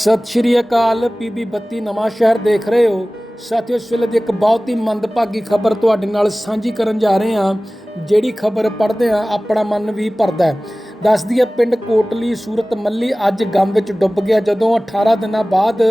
ਸਤਿ ਸ਼੍ਰੀ ਅਕਾਲ, ਪੀਬੀ 32 ਨਵਾਂ ਸ਼ਹਿਰ ਦੇਖ ਰਹੇ ਹੋ। ਸਾਥੀਓ, ਇਸ ਵੇਲੇ ਦੀ ਇੱਕ ਬਹੁਤ ਹੀ ਮੰਦਭਾਗੀ ਖਬਰ ਤੁਹਾਡੇ ਨਾਲ ਸਾਂਝੀ ਕਰਨ ਜਾ ਰਹੇ ਹਾਂ, ਜਿਹੜੀ ਖਬਰ ਪੜ੍ਹਦੇ ਹਾਂ, ਆਪਣਾ ਮਨ ਵੀ ਭਰਦਾ ਹੈ। ਦੱਸਦੀ ਹੈ ਪਿੰਡ ਕੋਟਲੀ, ਸੂਰਤ ਮੱਲੀ ਅੱਜ ਗਮ ਵਿੱਚ ਡੁੱਬ ਗਿਆ, ਜਦੋਂ 18 ਦਿਨਾਂ ਬਾਅਦ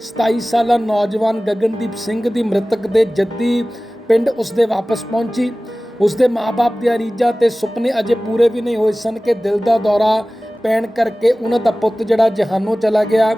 27 ਸਾਲਾ ਨੌਜਵਾਨ ਗਗਨਦੀਪ ਸਿੰਘ ਦੀ ਮ੍ਰਿਤਕ ਦੇ ਜੱਦੀ ਪਿੰਡ ਉਸਦੇ ਵਾਪਸ ਪਹੁੰਚੀ। ਉਸਦੇ ਮਾਪੇ ਦੀਆਂ ਰੀਝਾਂ ਤੇ ਸੁਪਨੇ ਅਜੇ ਪੂਰੇ ਵੀ ਨਹੀਂ ਹੋਏ ਸਨ ਕਿ ਦਿਲ ਦਾ ਦੌਰਾ ਪੈਣ ਕਰਕੇ ਉਹਨਾਂ ਦਾ ਪੁੱਤ ਜਿਹੜਾ ਜਹਾਨੋਂ ਚਲਾ ਗਿਆ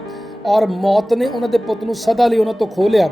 ਔਰ ਮੌਤ ਨੇ ਉਹਨਾਂ ਦੇ ਪੁੱਤ ਨੂੰ ਸਦਾ ਲਈ ਉਹਨਾਂ ਤੋਂ ਖੋਹ ਲਿਆ।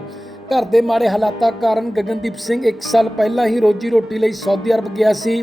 ਘਰ ਦੇ ਮਾੜੇ ਹਾਲਾਤਾਂ ਕਾਰਨ ਗਗਨਦੀਪ ਸਿੰਘ 1 ਸਾਲ ਪਹਿਲਾਂ ਹੀ ਰੋਜੀ ਰੋਟੀ ਲਈ ਸਾਊਦੀ ਅਰਬ ਗਿਆ ਸੀ,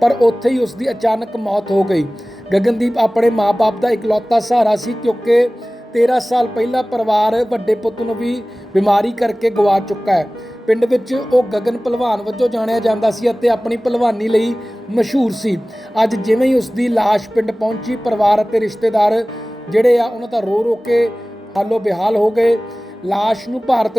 ਪਰ ਉੱਥੇ ਹੀ ਉਸ ਦੀ ਅਚਾਨਕ ਮੌਤ ਹੋ ਗਈ। ਗਗਨਦੀਪ ਆਪਣੇ ਮਾਪੇ ਦਾ ਇਕਲੌਤਾ ਸਹਾਰਾ ਸੀ ਕਿਉਂਕਿ 13 ਸਾਲ ਪਹਿਲਾਂ ਪਰਿਵਾਰ ਵੱਡੇ ਪੁੱਤ ਨੂੰ ਵੀ ਬਿਮਾਰੀ ਕਰਕੇ ਗਵਾ ਚੁੱਕਾ ਹੈ। ਪਿੰਡ ਵਿੱਚ ਉਹ ਗਗਨ ਪਹਿਲਵਾਨ ਵਜੋਂ ਜਾਣਿਆ ਜਾਂਦਾ ਸੀ ਅਤੇ ਆਪਣੀ ਪਹਿਲਵਾਨੀ ਲਈ ਮਸ਼ਹੂਰ ਸੀ। ਅੱਜ ਜਿਵੇਂ ਹੀ ਉਸ ਦੀ ਲਾਸ਼ ਪਿੰਡ ਪਹੁੰਚੀ, ਪਰਿਵਾਰ ਅਤੇ ਰਿਸ਼ਤੇਦਾਰ ਜਿਹੜੇ ਆ, ਉਹਨਾਂ ਦਾ ਰੋ ਰੋ ਕੇ ਹਾਲੋ ਬਿਹਾਲ ਹੋ ਗਏ। ਲਾਸ਼ ਨੂੰ ਭਾਰਤ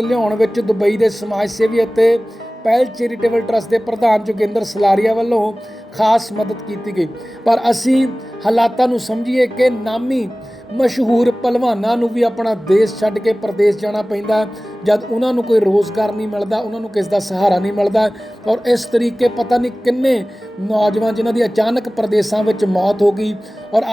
ਲਿਆਉਣ ਵਿੱਚ ਦੁਬਈ ਦੇ ਸਮਾਜ ਸੇਵੀ ਅਤੇ ਪਹਿਲ ਚੈਰੀਟੇਬਲ ਟਰਸਟ ਦੇ ਪ੍ਰਧਾਨ ਜੋਗਿੰਦਰ ਸਲਾਰੀਆ ਵੱਲੋਂ ਖਾਸ ਮਦਦ ਕੀਤੀ ਗਈ। ਪਰ ਅਸੀਂ ਹਾਲਾਤਾਂ ਨੂੰ ਸਮਝੀਏ ਕਿ ਨਾਮੀ ਮਸ਼ਹੂਰ ਪਹਿਲਵਾਨਾਂ ਨੂੰ ਵੀ ਆਪਣਾ ਦੇਸ਼ ਛੱਡ ਕੇ ਪ੍ਰਦੇਸ਼ ਜਾਣਾ ਪੈਂਦਾ ਜਦ ਉਹਨਾਂ ਨੂੰ ਕੋਈ ਰੋਜ਼ਗਾਰ ਨਹੀਂ ਮਿਲਦਾ, ਉਹਨਾਂ ਨੂੰ ਕਿਸ ਦਾ ਸਹਾਰਾ ਨਹੀਂ ਮਿਲਦਾ ਔਰ ਇਸ ਤਰੀਕੇ ਪਤਾ ਨਹੀਂ ਕਿੰਨੇ ਨੌਜਵਾਨ ਜਿਨ੍ਹਾਂ ਦੀ ਅਚਾਨਕ ਪ੍ਰਦੇਸ਼ਾਂ ਵਿੱਚ ਮੌਤ ਹੋ ਗਈ ਔਰ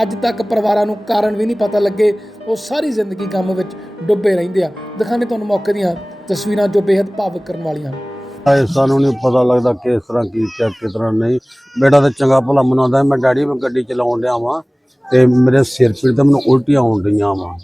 ਅੱਜ ਤੱਕ ਪਰਿਵਾਰਾਂ ਨੂੰ ਕਾਰਨ ਵੀ ਨਹੀਂ ਪਤਾ ਲੱਗੇ, ਉਹ ਸਾਰੀ ਜ਼ਿੰਦਗੀ ਗਮ ਵਿੱਚ ਡੁੱਬੇ ਰਹਿੰਦੇ ਆ। ਦਿਖਾਣੇ ਤੁਹਾਨੂੰ ਮੌਕੇ ਦੀਆਂ ਤਸਵੀਰਾਂ ਜੋ ਬੇहद ਭਾਵੁਕ ਕਰਨ ਵਾਲੀਆਂ। ਹਨ ਆਏ, ਸਾਨੂੰ ਨਹੀਂ ਪਤਾ ਲੱਗਦਾ ਕਿਸ ਤਰ੍ਹਾਂ ਕੀ ਚੈੱਕ ਕਿਸ ਤਰ੍ਹਾਂ ਨਹੀਂ। ਬੇਟਾ ਤਾਂ ਚੰਗਾ ਭਲਾ ਮਨਾਉਂਦਾ ਮੈਂ ਡੈਡੀ ਮੈਂ ਗੱਡੀ ਚਲਾਉਣ ਡਿਆ ਵਾਂ ਤੇ ਮੇਰੇ ਸਿਰ ਪੀੜ ਤੇ ਮੈਨੂੰ ਉਲਟੀਆਂ ਆਉਣ ਡਈਆਂ ਵਾਂ।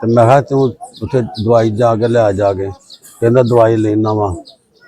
ਤੇ ਮੈਂ ਕਿਹਾ ਤੂੰ ਉੱਥੇ ਦਵਾਈ ਜਾ ਕੇ ਲਿਆ ਜਾ ਕੇ। ਕਹਿੰਦਾ ਦਵਾਈ ਲੈਣਾ ਵਾਂ।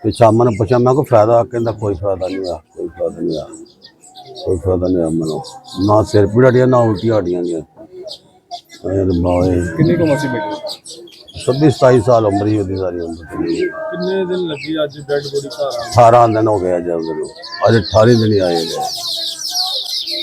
ਤੇ ਸ਼ਾਮ ਨੂੰ ਪੁੱਛਿਆ, ਮੈਂ ਕੋਈ ਫਾਇਦਾ? ਕਹਿੰਦਾ ਕੋਈ ਫਾਇਦਾ ਨਹੀਂ ਆ, ਕੋਈ ਫਾਇਦਾ ਨਹੀਂ ਆ, ਕੋਈ ਫਾਇਦਾ ਨਹੀਂ ਆ ਮੈਨੂੰ। ਨਾ ਸਿਰ ਪੀੜ ਹਟੀਆਂ ਨਾ ਉਲਟੀਆਂ ਹਟੀਆਂ ਗਈਆਂ ਇਹ ਬਾਏ ਕਿੰਨੇ ਕੁ ਮਸੀ ਬੈਠੇ 26 27 ਸਾਲ ਉਮਰ ਹੀ ਉਹਦੀ ਸਾਰੀ ਉਮਰ ਕਿੰਨੇ ਦਿਨ ਲੱਗੀ ਅੱਜ ਡੈਡ ਬੋਡੀ ਘਰ? ਆ 18 ਦਿਨ ਹੋ ਗਏ ਅੱਜ ਉਹਨੂੰ ਅੱਜ 18 ਦਿਨ ਹੀ ਆਏ ਨੇ।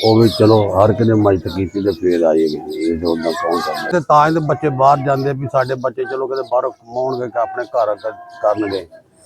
ਉਹ ਵੀ ਚਲੋ ਹਰ ਕਿਨੇ ਮਦਦ ਕੀਤੀ ਤੇ ਫੇਰ ਆਏ ਨੇ। ਇਹ ਜੋ ਨਾ ਕੌਣ ਕਰਦਾ ਤੇ ਤਾਂ ਇਹਦੇ ਬੱਚੇ ਬਾਹਰ ਜਾਂਦੇ ਵੀ ਸਾਡੇ ਬੱਚੇ ਚਲੋ ਕਿਤੇ ਬਾਹਰੋਂ ਕਮਾਉਣਗੇ ਕਿ ਆਪਣੇ ਘਰ ਕ- ਕਰਨਗੇ।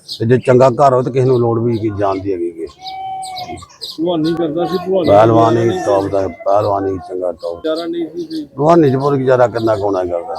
ਤੇ ਜੇ ਚੰਗਾ ਘਰ ਹੋ ਤੇ ਕਿਸੇ ਨੂੰ ਲੋੜ ਵੀ ਕੀ ਜਾਣ ਦੀ ਹੈਗੀ ਕਿ ਭਲਵਾਨੀ ਕਰਦਾ ਸੀ ਭਲਵਾਨੀ ਪਹਿਲਵਾਨੀ ਟੌਪ ਦਾ ਪਹਿਲਵਾਨੀ ਚੰਗਾ ਟੌਪ ਵਿਚਾਰਾ ਨਹੀਂ ਸੀ ਸੀ ਕਿੰਨਾ ਕੋਣਾ ਕਰਦਾ।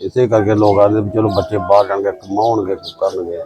ਇਸੇ ਕਰਕੇ ਲੋਕ ਆਖਦੇ ਵੀ ਚਲੋ ਬੱਚੇ ਬਾਹਰ ਜਾਣਗੇ ਕਮਾਉਣਗੇ ਕੁਛ ਕਰਨਗੇ।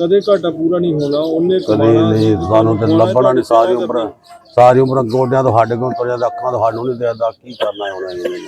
ਕਦੇ ਘਾਟਾ ਪੂਰਾ ਨਹੀਂ ਹੋਣਾ ਉਹਨੇ ਕਦੇ ਨਹੀਂ ਸਾਨੂੰ ਤੇ ਲੱਭਣਾ ਨਹੀਂ ਸਾਰੀ ਉਮਰ ਸਾਰੀ ਉਮਰ ਗੋਡਿਆਂ ਤੋਂ ਸਾਡੇ ਕੋਲ ਤੁਰਿਆ ਤਾਂ ਅੱਖਾਂ ਤੋਂ ਸਾਨੂੰ ਨਹੀਂ ਦਿਆਦਾ ਕੀ ਕਰਨਾ ਹੁਣ ਇਹਨੇ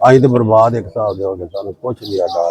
ਅਸੀਂ ਤੇ ਬਰਬਾਦ ਇੱਕ ਹਿਸਾਬ ਦੇ ਹੋ ਗਏ ਸਾਨੂੰ ਕੁਛ ਨਹੀਂ ਆਦਾ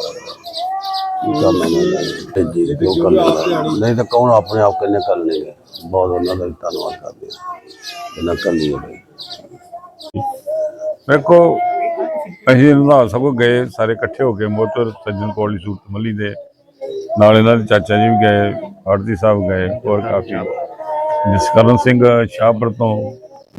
ਕੀ ਕਰਨਾ ਨੇ ਤੇ ਜੀ ਕਿਉਂ ਕਰਨਾ ਨਹੀਂ ਤਾਂ ਕੌਣ ਆਪਣੇ ਆਪ ਕਿੰਨੇ ਕਰ ਲੈਣਗੇ ਬਹੁਤ ਉਹਨਾਂ ਦਾ ਵੀ ਧੰਨਵਾਦ ਕਰਦੇ ਹਾਂ। ਇਹਨਾਂ ਕਰ ਲਿਆ ਬਈ। ਵੇਖੋ ਅਸੀਂ ਰੰਧਾਵਾ ਸਭ ਗਏ, ਸਾਰੇ ਇਕੱਠੇ ਹੋ ਕੇ ਮੋਤਰ ਸੱਜਣ ਕੋਲੀ ਸੂਤ ਮੱਲੀ ਦੇ। ਨਾਲ ਇਹਨਾਂ ਦੇ ਚਾਚਾ ਜੀ ਵੀ ਗਏ ਆੜਤੀ ਸਾਹਿਬ ਗਏ, ਹੋਰ ਕਾਫੀ। ਜਸਕਰਨ ਸਿੰਘ ਸ਼ਾਹਪੁਰ ਤੋਂ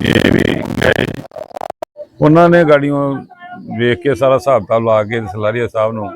ਇਹ ਵੀ ਗਏ। ਉਹਨਾਂ ਨੇ ਗਾੜੀਆਂ ਵੇਖ ਕੇ ਸਾਰਾ ਹਿਸਾਬ ਕਿਤਾਬ ਲਾ ਕੇ ਸਲਾਰੀਆ ਸਾਹਿਬ ਨੂੰ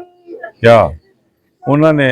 ਕਿਹਾ। ਉਹਨਾਂ ਨੇ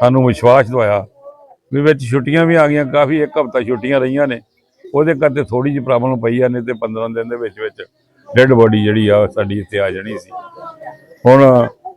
ਸਾਨੂੰ ਵਿਸ਼ਵਾਸ ਦਵਾਇਆ ਵੀ ਵਿੱਚ ਛੁੱਟੀਆਂ ਵੀ ਆ ਗਈਆਂ, ਕਾਫੀ ਇੱਕ ਹਫ਼ਤਾ ਛੁੱਟੀਆਂ ਰਹੀਆਂ ਨੇ। ਉਹਦੇ ਕਰਕੇ ਥੋੜੀ ਜਿਹੀ ਪ੍ਰੋਬਲਮ ਪਈ ਆ, ਨਹੀਂ ਤੇ 15 ਦਿਨ ਦੇ ਵਿੱਚ ਵਿੱਚ। ਡੈੱਡ ਬੋਡੀ ਜਿਹੜੀ ਆ ਸਾਡੀ ਇੱਥੇ ਆ ਜਾਣੀ ਸੀ। ਹੁਣ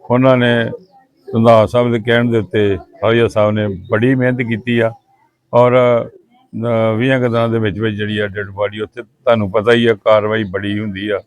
ਉਹਨਾਂ ਨੇ ਰੰਧਾਵਾ ਸਾਹਿਬ ਦੇ ਕਹਿਣ ਦੇ ਉੱਤੇ ਫੌਜਾ ਸਾਹਿਬ ਨੇ ਬੜੀ ਮਿਹਨਤ ਕੀਤੀ ਆ ਔਰ 20 ਦਿਨਾਂ ਦੇ ਵਿੱਚ ਵਿੱਚ ਜਿਹੜੀ ਆ ਡੈੱਡ ਬੋਡੀ, ਉੱਥੇ ਤੁਹਾਨੂੰ ਪਤਾ ਹੀ ਆ ਕਾਰਵਾਈ ਬੜੀ ਹੁੰਦੀ ਆ।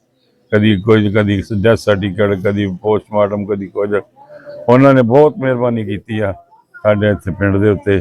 ਕਦੀ ਕੋਈ ਕਦੀ ਡੈਥ ਸਰਟੀਫਿਕੇਟ ਕਦੀ ਪੋਸਟਮਾਰਟਮ ਕਦੀ ਕੁਝ। ਉਹਨਾਂ ਨੇ ਬਹੁਤ ਮਿਹਰਬਾਨੀ ਕੀਤੀ ਆ ਸਾਡੇ ਇੱਥੇ ਪਿੰਡ ਦੇ ਉੱਤੇ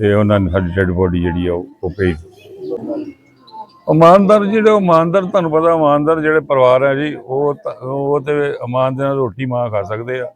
ਤੇ ਉਹਨਾਂ ਨੇ ਸਾਡੀ ਡੈੱਡ ਬੋਡੀ ਜਿਹੜੀ ਆ, ਉਹ ਉਹ ਭੇਜ ਇਮਾਨਦਾਰ ਜਿਹੜੇ ਇਮਾਨਦਾਰ ਤੁਹਾਨੂੰ ਪਤਾ ਇਮਾਨਦਾਰ ਜਿਹੜੇ ਪਰਿਵਾਰ ਹੈ ਜੀ ਉਹ ਤਾਂ- ਉਹ ਤੇ ਇਮਾਨਦਾਰ ਨਾਲ ਰੋਟੀ ਮਾਂ ਖਾ ਸਕਦੇ ਆ।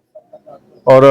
ਔਰ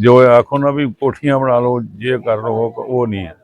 ਜੋ ਆਖੋ ਨਾ ਵੀ ਕੋਠੀਆਂ ਬਣਾ ਲਓ ਜੇ ਕਰ ਲਓ ਉਹ- ਨਹੀਂ ਹੈ।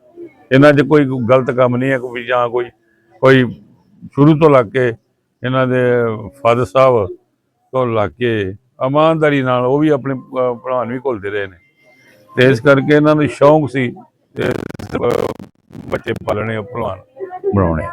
ਇਹਨਾਂ 'ਚ ਕੋਈ ਗਲਤ ਕੰਮ ਨਹੀਂ ਹੈ ਕੋਈ ਜਾਂ ਕੋਈ ਕੋਈ ਸ਼ੁਰੂ ਤੋਂ ਲੱਗ ਕੇ ਇਹਨਾਂ ਦੇ ਫਾਦਰ ਸਾਹਿਬ ਤੋਂ ਲੱਗ ਕੇ ਇਮਾਨਦਾਰੀ ਨਾਲ ਉਹ ਵੀ ਆਪਣੇ ਅਹ, ਵੀ ਘੁਲਦੇ ਰਹੇ ਨੇ। ਤੇ ਇਸ ਕਰਕੇ ਇਹਨਾਂ ਨੂੰ ਸ਼ੌਂਕ ਸੀ ਬੱਚੇ ਪਾਲਣੇ ਭਲਵਾਨ ਬਣਾਉਣੇ।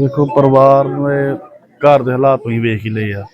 ਦੇਖੋ, ਪਰਿਵਾਰ ਦੇ ਘਰ ਦੇ ਹਾਲਾਤ ਤੁਸੀਂ ਵੇਖ ਹੀ ਲਏ ਆ।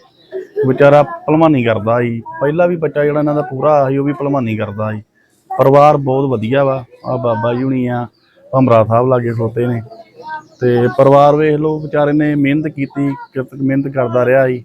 ਵਿਚਾਰਾ ਭਲਵਾਨੀ ਕਰਦਾ ਸੀ। ਪਹਿਲਾਂ ਵੀ ਬੱਚਾ ਜਿਹੜਾ ਇਹਨਾਂ ਦਾ ਪੂਰਾ ਸੀ, ਉਹ ਵੀ ਭਲਵਾਨੀ ਕਰਦਾ ਸੀ। ਪਰਿਵਾਰ ਬਹੁਤ ਵਧੀਆ ਵਾ। ਆ ਬਾਬਾ ਜੀ ਹੁਣੀ ਆ ਭਮਰਾ ਸਾਹਿਬ ਲਾਗੇ ਖਲੋਤੇ ਨੇ। ਤੇ ਪਰਿਵਾਰ ਵੇਖ ਲਓ, ਵਿਚਾਰੇ ਨੇ ਮਿਹਨਤ ਕੀਤੀ, ਕਿਰਤ ਮਿਹਨਤ ਕਰਦਾ ਰਿਹਾ ਸੀ।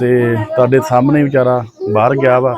ਤੇ ਤੁਹਾਡੇ ਸਾਹਮਣੇ ਵਿਚਾਰਾ ਬਾਹਰ ਗਿਆ ਵਾ।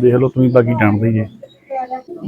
ਦੇਖ ਲਓ, ਤੁਸੀਂ ਬਾਕੀ ਜਾਣਦੇ ਹੀ ਜੇ।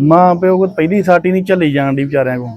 ਮਾਂ ਪਿਓ ਕੋ ਪਹਿਲੀ ਸਾਟੀ ਨਹੀਂ ਝੱਲੀ ਜਾਣ ਦੀ ਵਿਚਾਰਿਆਂ ਕੋ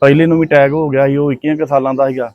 ਪਹਿਲੇ ਨੂੰ ਵੀ ਅਟੈਕ ਹੋ ਗਿਆ ਸੀ, ਉਹ 21 ਕੁ ਸਾਲਾਂ ਦਾ ਸੀਗਾ।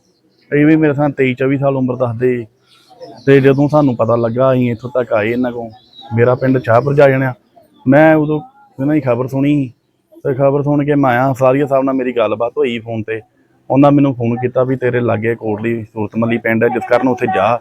ਇਹ ਵੀ ਮੇਰੇ ਸਾਹ 23 24 ਸਾਲ ਉਮਰ ਦੱਸਦੇ। ਤੇ ਜਦੋਂ ਸਾਨੂੰ ਪਤਾ ਲੱਗਾ ਅਸੀਂ ਇੱਥੋਂ ਤੱਕ ਆਏ ਇਹਨਾਂ ਕੋਲ, ਮੇਰਾ ਪਿੰਡ ਸ਼ਾਹਪੁਰ ਜਾ ਜਾਣਿਆ। ਮੈਂ ਉਦੋਂ ਇਹਨਾਂ ਦੀ ਖਬਰ ਸੁਣੀ ਤੇ ਖਬਰ ਸੁਣ ਕੇ ਮੈਂ ਆਇਆ, ਸਾਰੀਆ ਸਾਹਿਬ ਨਾਲ ਮੇਰੀ ਗੱਲਬਾਤ ਹੋਈ ਫੋਨ ਤੇ। ਉਹਨਾਂ ਮੈਨੂੰ ਫੋਨ ਕੀਤਾ ਵੀ ਤੇਰੇ ਲਾਗੇ ਕੋਟਲੀ, ਸੂਰਤਮੱਲੀ ਪਿੰਡ ਹੈ, ਜਿਸ ਕਾਰਨ ਉੱਥੇ ਜਾ।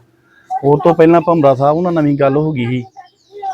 ਉਹ ਤੋਂ ਪਹਿਲਾਂ ਭੰਬਰਾ ਸਾਹਿਬ ਉਹਨਾਂ ਨਵੀਂ ਗੱਲ ਹੋ ਗਈ ਸੀ।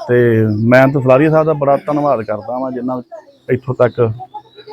ਤੇ ਮੈਂ ਤਾਂ ਫਲਾਰੀਆ ਸਾਹਿਬ ਦਾ ਬੜਾ ਧੰਨਵਾਦ ਕਰਦਾ ਵਾਂ ਜਿਨ੍ਹਾਂ ਇੱਥੋਂ ਤੱਕ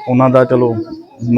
ਉਹਨਾਂ ਦਾ ਚਲੋ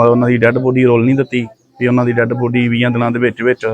ਉਹਨਾਂ ਦੀ ਡੈੱਡ ਬੋਡੀ ਰੋਲ ਨਹੀਂ ਦਿੱਤੀ ਵੀ ਉਹਨਾਂ ਦੀ ਡੈੱਡ ਬੋਡੀ 20 ਦਿਨਾਂ ਦੇ ਵਿੱਚ ਵਿੱਚ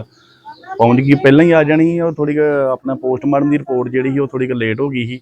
ਪਹੁੰਚ ਗਈ। ਪਹਿਲਾਂ ਹੀ ਆ ਜਾਣੀ ਸੀ, ਉਹ ਥੋੜੀ ਆਪਣਾ ਪੋਸਟਮਾਰਟਮ ਦੀ ਰਿਪੋਰਟ ਜਿਹੜੀ ਸੀ, ਉਹ ਥੋੜੀ ਲੇਟ ਹੋ ਗਈ ਸੀ।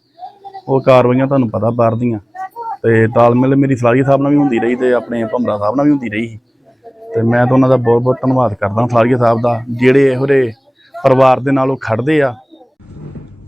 ਉਹ ਕਾਰਵਾਈਆਂ ਤੁਹਾਨੂੰ ਪਤਾ ਬਾਹਰ ਦੀਆਂ। ਤੇ ਤਾਲਮੇਲ ਮੇਰੀ ਫਲਾਰੀਆ ਸਾਹਿਬ ਨਾਲ ਵੀ ਹੁੰਦੀ ਰਹੀ ਤੇ ਆਪਣੇ ਭੰਬਰਾ ਸਾਹਿਬ ਨਾਲ ਵੀ ਹੁੰਦੀ ਰਹੀ ਸੀ। ਤੇ ਮੈਂ ਤਾਂ ਉਹਨਾਂ ਦਾ ਬਹੁਤ ਬਹੁਤ ਧੰਨਵਾਦ ਕਰਦਾ ਫਲਾਰੀਆ ਸਾਹਿਬ ਦਾ, ਜਿਹੜੇ ਇਹੋ ਜਿਹੇ ਪਰਿਵਾਰ ਦੇ ਨਾਲ ਉਹ ਖੜਦੇ ਆ।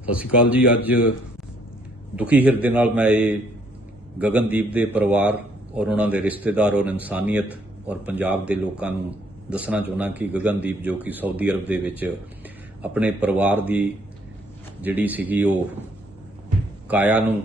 ਸਤਿ ਸ਼੍ਰੀ ਅਕਾਲ ਜੀ, ਅੱਜ ਦੁਖੀ ਹਿਰਦੇ ਨਾਲ ਮੈਂ ਇਹ ਗਗਨਦੀਪ ਦੇ ਪਰਿਵਾਰ ਔਰ ਉਹਨਾਂ ਦੇ ਰਿਸ਼ਤੇਦਾਰ ਔਰ ਇਨਸਾਨੀਅਤ ਔਰ ਪੰਜਾਬ ਦੇ ਲੋਕਾਂ ਨੂੰ ਦੱਸਣਾ ਚਾਹੁੰਦਾ ਕਿ ਗਗਨਦੀਪ ਜੋ ਕਿ ਸਾਊਦੀ ਅਰਬ ਦੇ ਵਿੱਚ ਆਪਣੇ ਪਰਿਵਾਰ ਦੀ ਜਿਹੜੀ ਸੀਗੀ ਉਹ ਕਾਇਆ ਨੂੰ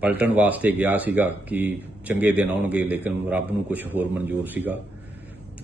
ਪਲਟਣ ਵਾਸਤੇ ਗਿਆ ਸੀਗਾ ਕਿ ਚੰਗੇ ਦਿਨ ਆਉਣਗੇ, ਲੇਕਿਨ ਰੱਬ ਨੂੰ ਕੁਝ ਹੋਰ ਮਨਜ਼ੂਰ ਸੀਗਾ।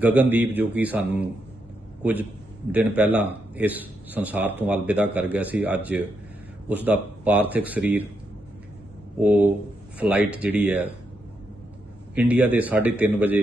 ਗਗਨਦੀਪ ਜੋ ਕਿ ਸਾਨੂੰ ਕੁਝ ਦਿਨ ਪਹਿਲਾਂ ਇਸ ਸੰਸਾਰ ਤੋਂ ਅਲਵਿਦਾ ਕਰ ਗਿਆ ਸੀ। ਅੱਜ ਉਸ ਦਾ ਪਾਰਥਿਕ ਸਰੀਰ, ਉਹ ਫਲਾਈਟ ਜਿਹੜੀ ਹੈ ਇੰਡੀਆ ਦੇ 3:30 ਵਜੇ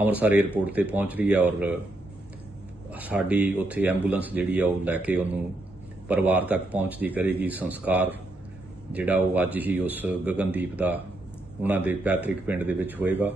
ਅੰਮ੍ਰਿਤਸਰ 에ਅਰਪੋਰਟ ਤੇ ਪਹੁੰਚ ਰਹੀ ਹੈ ਔਰ ਸਾਡੀ ਉੱਥੇ ਐਂਬੂਲੈਂਸ ਜਿਹੜੀ ਆ ਉਹ ਲੈ ਕੇ ਉਹਨੂੰ ਪਰਿਵਾਰ ਤੱਕ ਪਹੁੰਚਦੀ ਕਰੇਗੀ। ਸੰਸਕਾਰ ਜਿਹੜਾ ਉਹ ਅੱਜ ਹੀ ਉਸ ਗਗਨਦੀਪ ਦਾ ਉਹਨਾਂ ਦੇ ਪੈਤ੍ਰਿਕ ਪਿੰਡ ਦੇ ਵਿੱਚ ਹੋਏਗਾ।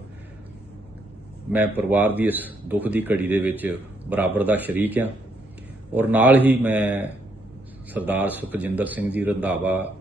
ਮੈਂ ਪਰਿਵਾਰ ਦੀ ਇਸ ਦੁੱਖ ਦੀ ਘੜੀ ਦੇ ਵਿੱਚ ਬਰਾਬਰ ਦਾ ਸ਼ਰੀਕ ਹਾਂ ਔਰ ਨਾਲ ਹੀ ਮੈਂ ਸਰਦਾਰ ਸੁਖਜਿੰਦਰ ਸਿੰਘ ਜੀ ਰੰਧਾਵਾ,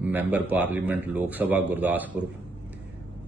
ਮੈਂਬਰ ਪਾਰਲੀਮੈਂਟ ਲੋਕ ਸਭਾ ਗੁਰਦਾਸਪੁਰ,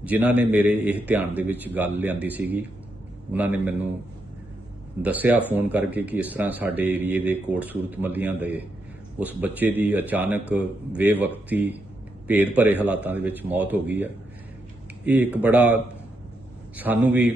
ਜਿਨ੍ਹਾਂ ਨੇ ਮੇਰੇ ਇਹ ਧਿਆਨ ਦੇ ਵਿੱਚ ਗੱਲ ਲਿਆਂਦੀ ਸੀਗੀ। ਉਹਨਾਂ ਨੇ ਮੈਨੂੰ ਦੱਸਿਆ ਫੋਨ ਕਰਕੇ ਕਿ ਇਸ ਤਰ੍ਹਾਂ ਸਾਡੇ ਏਰੀਏ ਦੇ ਕੋਟ ਸੂਰਤ ਮੱਲੀਆਂ ਦੇ ਉਸ ਬੱਚੇ ਦੀ ਅਚਾਨਕ ਬੇਵਕਤੀ, ਭੇਦ ਭਰੇ ਹਾਲਾਤਾਂ ਦੇ ਵਿੱਚ ਮੌਤ ਹੋ ਗਈ ਹੈ। ਇਹ ਇੱਕ ਬੜਾ ਸਾਨੂੰ ਵੀ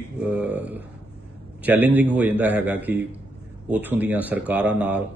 ਚੈਲੰਜਿੰਗ ਹੋ ਜਾਂਦਾ ਹੈਗਾ ਕਿ ਉਥੋਂ ਦੀਆਂ ਸਰਕਾਰਾਂ ਨਾਲ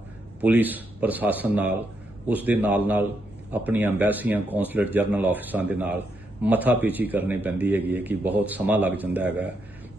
ਪੁਲਿਸ ਪ੍ਰਸ਼ਾਸਨ ਨਾਲ, ਉਸ ਦੇ ਨਾਲ ਨਾਲ ਆਪਣੀਆਂ ਐਮਬੈਸੀਆਂ ਕੌਂਸੂਲੇਟ ਜਰਨਲ ਆਫਿਸਾਂ ਦੇ ਨਾਲ ਮੱਥਾ ਪੀਚੀ ਕਰਨੀ ਪੈਂਦੀ ਹੈਗੀ ਹੈ ਕਿ ਬਹੁਤ ਸਮਾਂ ਲੱਗ ਜਾਂਦਾ ਹੈਗਾ।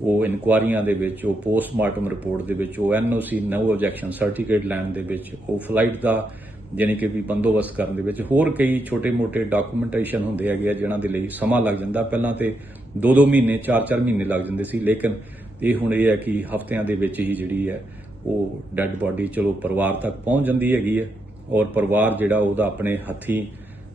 ਉਹ ਇਨਕੁਆਰੀਆਂ ਦੇ ਵਿੱਚ, ਉਹ ਪੋਸਟਮਾਰਟਮ ਰਿਪੋਰਟ ਦੇ ਵਿੱਚ, ਉਹ ਐਨਓਸੀ ਨੋ ਆਬਜੈਕਸ਼ਨ ਸਰਟੀਫਿਕੇਟ ਲੈਣ ਦੇ ਵਿੱਚ, ਉਹ ਫਲਾਈਟ ਦਾ ਜਾਣੀ ਕਿ ਵੀ ਬੰਦੋਬਸਤ ਕਰਨ ਦੇ ਵਿੱਚ, ਹੋਰ ਕਈ ਛੋਟੇ-ਮੋਟੇ ਡਾਕੂਮੈਂਟੇਸ਼ਨ ਹੁੰਦੇ ਹੈਗੇ ਆ ਜਿਨ੍ਹਾਂ ਦੇ ਲਈ ਸਮਾਂ ਲੱਗ ਜਾਂਦਾ। ਪਹਿਲਾਂ ਤੇ 2-2 ਮਹੀਨੇ 4-4 ਮਹੀਨੇ ਲੱਗ ਜਾਂਦੇ ਸੀ, ਲੇਕਿਨ ਇਹ ਹੁਣ ਇਹ ਹੈ ਕਿ ਹਫ਼ਤਿਆਂ ਦੇ ਵਿੱਚ ਹੀ ਜਿਹੜੀ ਹੈ ਉਹ ਡੈੱਡ ਬਾਡੀ ਚਲੋ ਪਰਿਵਾਰ ਤੱਕ ਪਹੁੰਚ ਜਾਂਦੀ ਹੈਗੀ ਹੈ ਔਰ ਪਰਿਵਾਰ ਜਿਹੜਾ ਉਹਦਾ ਆਪਣੇ ਹੱਥੀ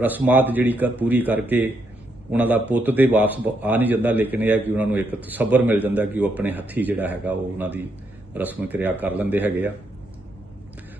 ਰਸਮਾਤ ਜਿਹੜੀ ਕਰ, ਪੂਰੀ ਕਰਕੇ ਉਹਨਾਂ ਦਾ ਪੁੱਤ ਤੇ ਵਾਪਸ ਆ ਨਹੀਂ ਜਾਂਦਾ, ਲੇਕਿਨ ਇਹ ਹੈ ਕਿ ਉਹਨਾਂ ਨੂੰ ਇੱਕ ਤਸੱਬਰ ਮਿਲ ਜਾਂਦਾ ਕਿ ਉਹ ਆਪਣੇ ਹੱਥੀ ਜਿਹੜਾ ਹੈਗਾ ਉਹ ਉਹਨਾਂ ਦੀ ਰਸਮ ਕਿਰਿਆ ਕਰ ਲੈਂਦੇ ਹੈਗੇ ਆ।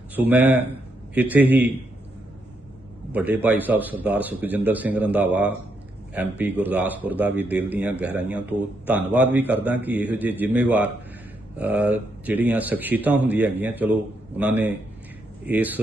ਸੋ ਮੈਂ ਇੱਥੇ ਹੀ ਵੱਡੇ ਭਾਈ ਸਾਹਿਬ ਸਰਦਾਰ ਸੁਖਜਿੰਦਰ ਸਿੰਘ ਰੰਧਾਵਾ ਐਮਪੀ ਗੁਰਦਾਸਪੁਰ ਦਾ ਵੀ ਦਿਲ ਦੀਆਂ ਗਹਿਰਾਈਆਂ ਤੋਂ ਧੰਨਵਾਦ ਵੀ ਕਰਦਾ ਕਿ ਇਹੋ ਜਿਹੇ ਜ਼ਿੰਮੇਵਾਰ ਜਿਹੜੀਆਂ ਸ਼ਖਸੀਅਤਾਂ ਹੁੰਦੀਆਂ ਹੈਗੀਆਂ, ਚਲੋ, ਉਹਨਾਂ ਨੇ ਇਸ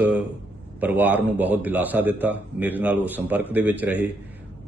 ਪਰਿਵਾਰ ਨੂੰ ਬਹੁਤ ਦਿਲਾਸਾ ਦਿੱਤਾ, ਮੇਰੇ ਨਾਲ ਉਹ ਸੰਪਰਕ ਦੇ ਵਿੱਚ ਰਹੇ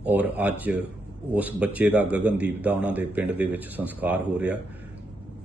ਔਰ ਅੱਜ ਉਸ ਬੱਚੇ ਦਾ ਗਗਨਦੀਪ ਦਾ ਉਹਨਾਂ ਦੇ ਪਿੰਡ ਦੇ ਵਿੱਚ ਸੰਸਕਾਰ ਹੋ ਰਿਹਾ।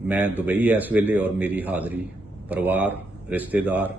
ਮੈਂ ਦੁਬਈ ਇਸ ਵੇਲੇ ਔਰ ਮੇਰੀ ਹਾਜ਼ਰੀ ਪਰਿਵਾਰ, ਰਿਸ਼ਤੇਦਾਰ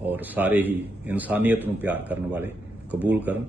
ਔਰ ਸਾਰੇ ਹੀ ਇਨਸਾਨੀਅਤ ਨੂੰ ਪਿਆਰ ਕਰਨ ਵਾਲੇ ਕਬੂਲ ਕਰਨ।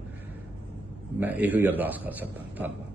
ਮੈਂ ਇਹੋ ਹੀ ਅਰਦਾਸ ਕਰ ਸਕਦਾ। ਧੰਨਵਾਦ।